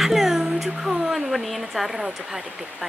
ฮัลโหลทุกคนวันนี้นะจ๊ะ เราจะพาเด็กๆไป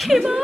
ขี่ม้า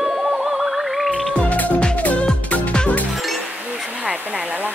ลูกฉันหายไปไหนแล้วล่ะ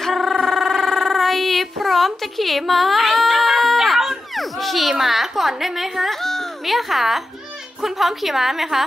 ใครพร้อมจะขี่ม้า ขี่ม้าก่อนได้ไหมฮะเมียคะคุณพร้อมขี่ม้าไหมคะ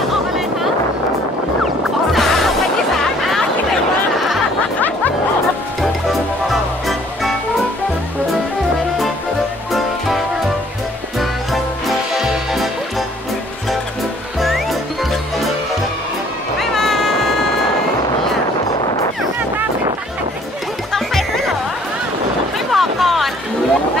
แหม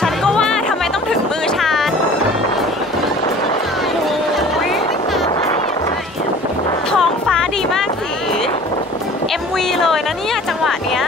ฉันก็ว่าทำไมต้องถึงมือฉันท้องฟ้าดีมากสิ MV เลยนะเนี่ย จังหวะเนี้ย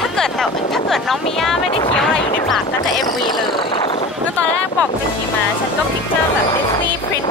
ถ้าเกิดแต่ถ้าเกิดน้องมิย่าไม่ได้เคี้ยวอะไรอยู่ในปากก็จะ MV เลยแล้วตอนแรกบอกจะขี่ม้าฉันก็พิกเจอร์แบบดิสนีย์พริน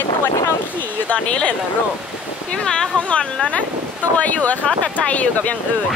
ไม่สนใจตัวที่น้องขี่อยู่ตอนนี้เลยเหรอลูก พี่ม้าเขางอนแล้วนะ ตัวอยู่กับเขาแต่ใจอยู่กับอย่างอื่น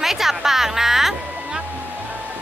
ไม่จับปากนะ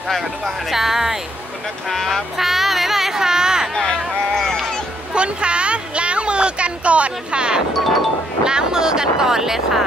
ใช่ครับนึกว่าให้อะไรใช่ขอบคุณนะครับค่ะบ๊ายบายค่ะบ๊ายบายค่ะคุณคะล้างมือกันก่อนค่ะ ล้างมือกันก่อนเลยค่ะ